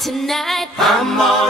tonight. I'm.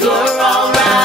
you're alright.